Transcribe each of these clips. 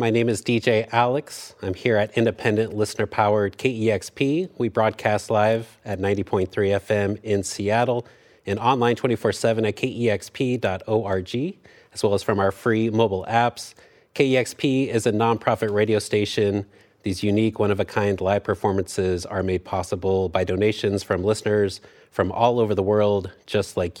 My name is DJ Alex. I'm here at independent listener powered KEXP. We broadcast live at 90.3 FM in Seattle and online 24 7 at kexp.org, as well as from our free mobile apps. KEXP is a nonprofit radio station. These unique, one of a kind live performances are made possible by donations from listeners from all over the world, just like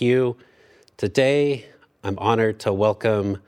you. Today, I'm honored to welcome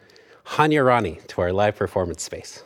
Hania Rani to our live performance space.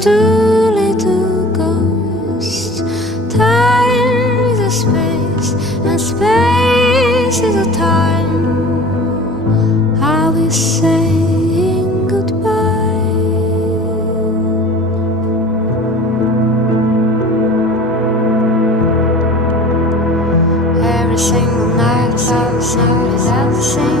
to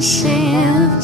dancing,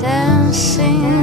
dancing.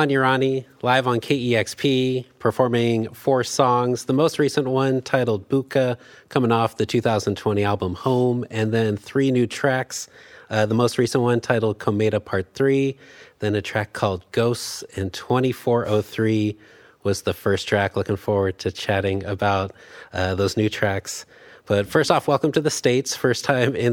Hania Rani live on KEXP, performing four songs. The most recent one titled Buka, coming off the 2020 album Home, and then three new tracks. Uh, the most recent one titled Komeda Part 3, then a track called Ghosts, and 2403 was the first track. Looking forward to chatting about uh, those new tracks. But first off, welcome to the States, first time in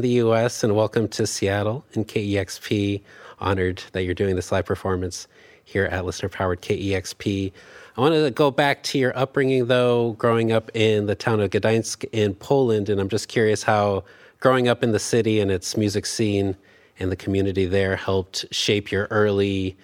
the US, and welcome to Seattle and KEXP. Honored that you're doing this live performance here at listener powered KEXP. I wanted to go back to your upbringing, though, growing up in the town of Gdańsk in Poland. And I'm just curious how growing up in the city and its music scene and the community there helped shape your early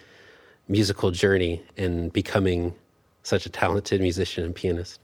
musical journey in becoming such a talented musician and pianist.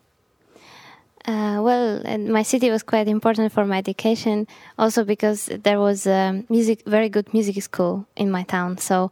Uh, well, my city was quite important for my education, also because there was a music, very good music school in my town. So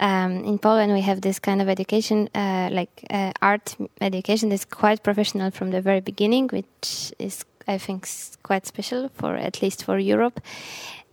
um, in Poland, we have this kind of education, uh, like uh, art education, that's quite professional from the very beginning, which is, I think, quite special for at least for Europe.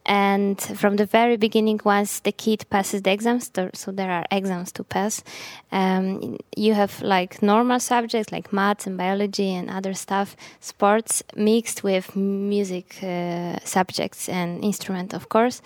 And from the very beginning, once the kid passes the exams, so there are exams to pass, um, you have like normal subjects like maths and biology and other stuff, sports mixed with music uh, subjects and instrument, of course.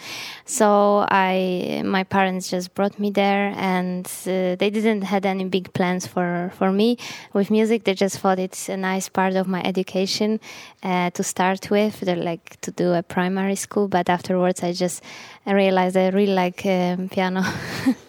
So I, my parents just brought me there, and uh, they didn't had any big plans for for me with music. They just thought it's a nice part of my education uh, to start with. They're like to do a primary school, but after afterwards, I just realized I really like um, piano,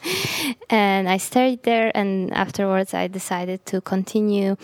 and I studied there. And afterwards, I decided to continue,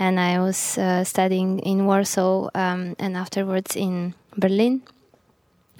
and I was uh, studying in Warsaw, um, and afterwards in Berlin.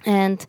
And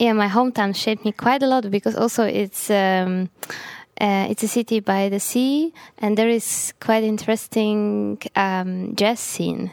yeah, my hometown shaped me quite a lot because also it's. Um, uh, it's a city by the sea, and there is quite interesting um, jazz scene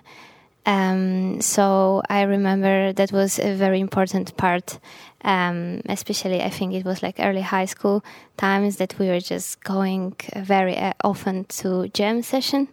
Um, so I remember that was a very important part. Um, especially, I think it was like early high school times that we were just going very uh, often to jam session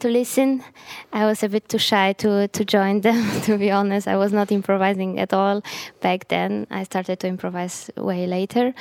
to listen. I was a bit too shy to to join them. to be honest, I was not improvising at all back then. I started to improvise way later.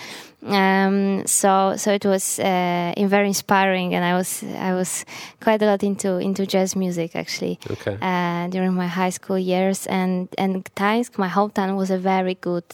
Um, so so it was uh, very inspiring, and I was I was quite a lot into into jazz music actually Okay. uh, during my high school years, and and Gdańsk, my hometown, was a very good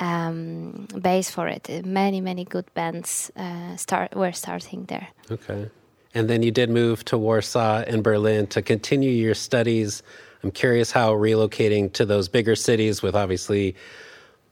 um, base for it. Many many good bands uh, start were starting there. Okay. And then you did move to Warsaw and Berlin to continue your studies. I'm curious how relocating to those bigger cities with obviously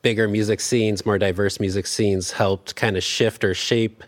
bigger music scenes, more diverse music scenes, helped kind of shift or shape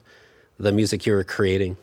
the music you were creating.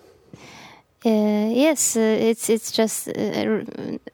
Uh, yes, uh, it's it's just uh,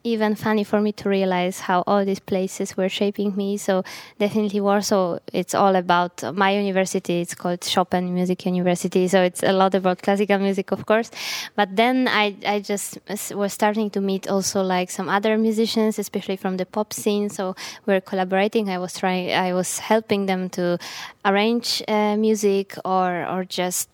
even funny for me to realize how all these places were shaping me. So definitely Warsaw. It's all about my university. It's called Chopin Music University. So it's a lot about classical music, of course. But then I I just was starting to meet also like some other musicians, especially from the pop scene. So we're collaborating. I was trying. I was helping them to arrange uh, music or or just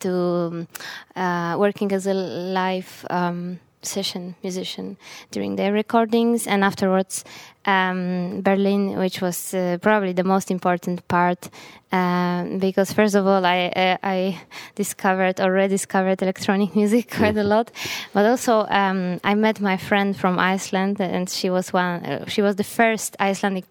to um, uh, working as a live um, session musician during their recordings. And afterwards um, Berlin, which was uh, probably the most important part uh, because first of all I, uh, I discovered or rediscovered electronic music quite a lot, but also um, I met my friend from Iceland and she was one uh, she was the first Icelandic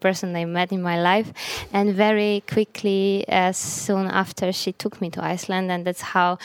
person I met in my life, and very quickly as soon after she took me to Iceland and that's how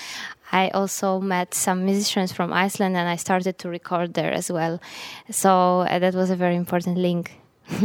I also met some musicians from Iceland and I started to record there as well. So uh, that was a very important link.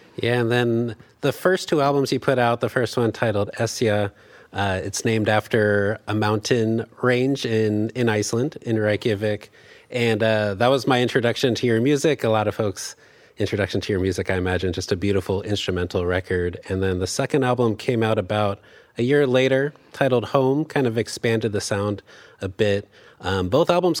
Yeah, and then the first two albums you put out, the first one titled Esja, uh, it's named after a mountain range in, in Iceland, in Reykjavik. And uh, that was my introduction to your music. A lot of folks' introduction to your music, I imagine, just a beautiful instrumental record. And then the second album came out about a year later, titled Home, kind of expanded the sound a bit. Um, both albums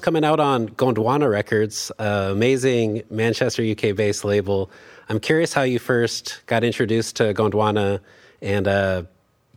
coming out on Gondwana Records, uh, amazing Manchester, UK based label. I'm curious how you first got introduced to Gondwana and uh,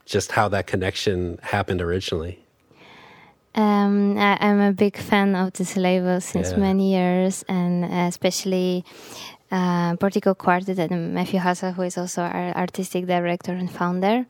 just how that connection happened originally. Um, I, I'm a big fan of this label since Yeah. many years, and especially uh, Portico Quartet and Matthew Halsall, who is also our artistic director and founder.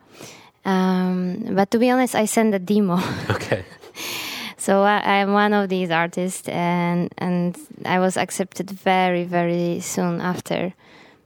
Um, but to be honest, I sent a demo. Okay. So I, I'm one of these artists, and and I was accepted very very soon after.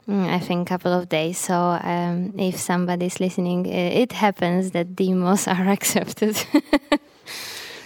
Mm, I think a couple of days. So um, if somebody's listening, it happens that demos are accepted.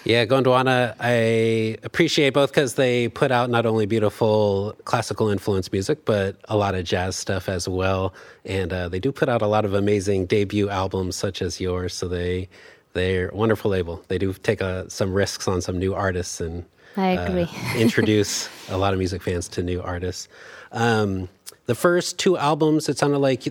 Yeah, Gondwana, I appreciate both because they put out not only beautiful classical influence music, but a lot of jazz stuff as well. And uh, they do put out a lot of amazing debut albums, such as yours. So they they're a wonderful label. They do take uh, some risks on some new artists and I uh, introduce a lot of music fans to new artists. Um, the first two albums, it sounded like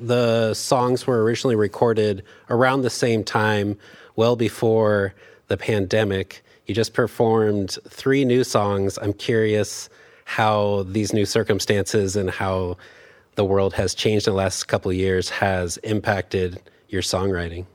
the songs were originally recorded around the same time, well before the pandemic. You just performed three new songs. I'm curious how these new circumstances and how the world has changed in the last couple of years has impacted your songwriting.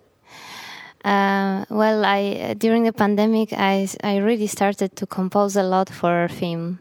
Uh, well, I during the pandemic, I I really started to compose a lot for film,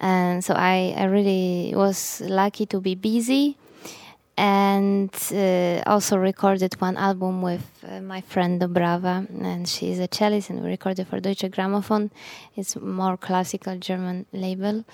and so I I really was lucky to be busy, and uh, also recorded one album with uh, my friend Dobrawa, and she's a cellist, and we recorded for Deutsche Grammophon. It's more classical German label,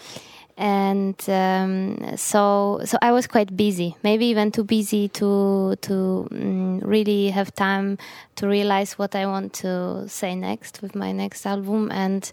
and um, so so I was quite busy, maybe even too busy to to mm, really have time to realize what I want to say next with my next album. And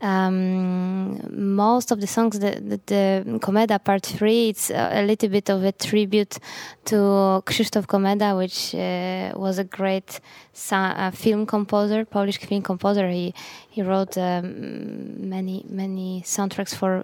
um, most of the songs, the, the, the Komeda Part Three, it's a, little bit of a tribute to Krzysztof Komeda, which uh, was a great uh, film composer, Polish film composer. He he wrote um, many many soundtracks for.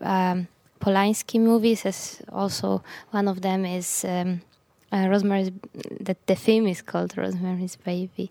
Polanski movies, as also one of them is um, uh, Rosemary's. That the film is called Rosemary's Baby.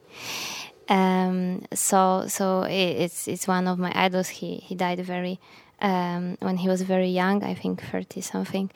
Um, so so it's it's one of my idols. He he died very um, when he was very young, I think 30 something.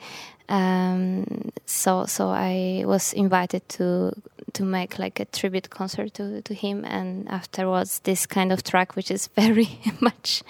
Um, so so I was invited to to make like a tribute concert to, to him and afterwards this kind of track which is very much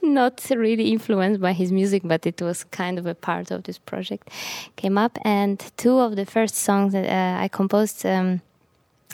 not really influenced by his music but it was kind of a part of this project came up and two of the first songs that uh, I composed um,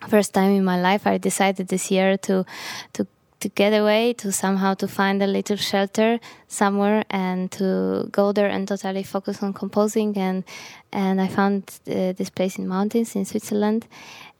first time in my life I decided this year to to to get away to somehow to find a little shelter somewhere and to go there and totally focus on composing. And and I found uh, this place in mountains in Switzerland.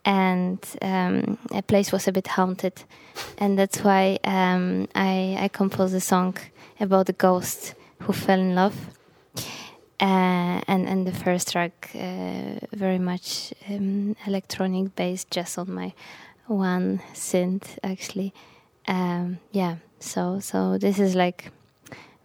And um, a place was a bit haunted. And that's why um, I, I composed a song about a ghost who fell in love. Uh, and and the first track uh, very much um, electronic based just on my one synth actually um, yeah so so this is like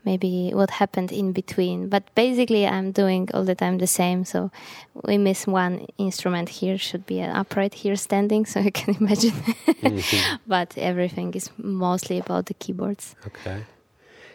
maybe what happened in between but basically i'm doing all the time the same. So we miss one instrument here should be an upright here standing so you can imagine. Mm-hmm. but everything is mostly about the keyboards. Okay.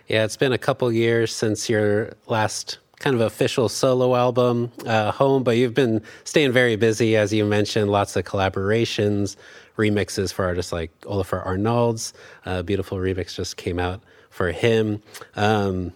Yeah it's been a couple years since your last kind of official solo album uh, home but you've been staying very busy as you mentioned lots of collaborations remixes for artists like Olafur Arnalds. A beautiful remix just came out for him. Um,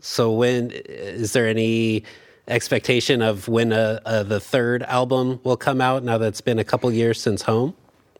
so, when is there any expectation of when uh, uh, the third album will come out? Now that it's been a couple years since Home.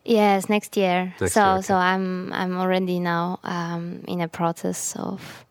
Yes, next year. Next so, year, okay. so I'm I'm already now um, in a process of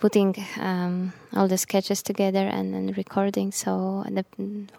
putting um, all the sketches together and then recording. So the,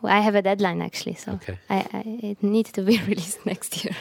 I have a deadline actually. So okay. I, I, it needs to be released next year.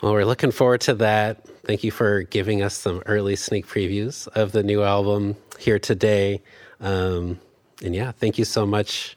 well, we're looking forward to that. Thank you for giving us some early sneak previews of the new album here today. Um, and yeah, thank you so much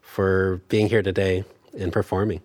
for being here today and performing.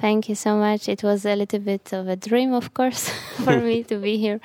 Thank you so much. It was a little bit of a dream, of course, for me to be here.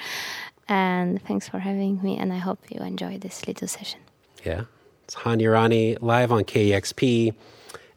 And thanks for having me. And I hope you enjoy this little session. Yeah. It's Hania Rani live on KEXP.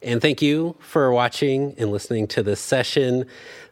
And thank you for watching and listening to this session.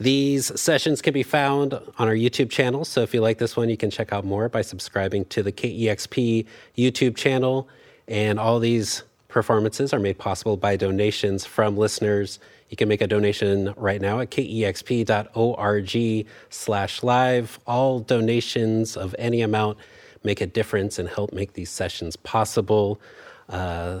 These sessions can be found on our YouTube channel. So if you like this one, you can check out more by subscribing to the KEXP YouTube channel. And all these performances are made possible by donations from listeners you can make a donation right now at kexp.org slash live. All donations of any amount make a difference and help make these sessions possible. Uh,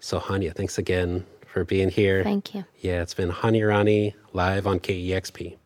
so, Hania, thanks again for being here. Thank you. Yeah, it's been Hania Rani live on KEXP.